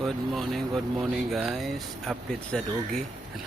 Good morning, good morning guys. Update sa dogi. Ano?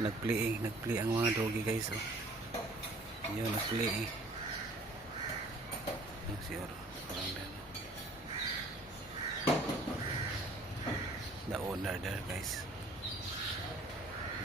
Nagplay, nagplay ang mga dogi guys. Oh. Yun, nagplay. Yung si Oro. Parang. The owner there guys.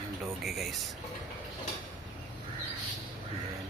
Yung dogi guys. Yan.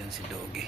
Yan si dogi.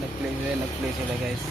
Nag-play sila, nag-play sila guys.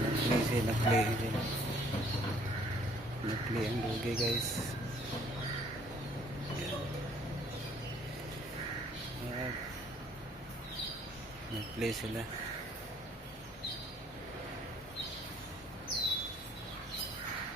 Nag-play sila, nag-play sila. Nag-play ang doge guys. Yan. Ah, nag-play sila.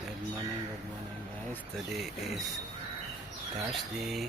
Good morning, good morning guys. Today is Thursday.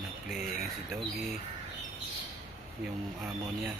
Nag-play si Doggy yung amo niya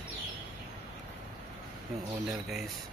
yung owner guys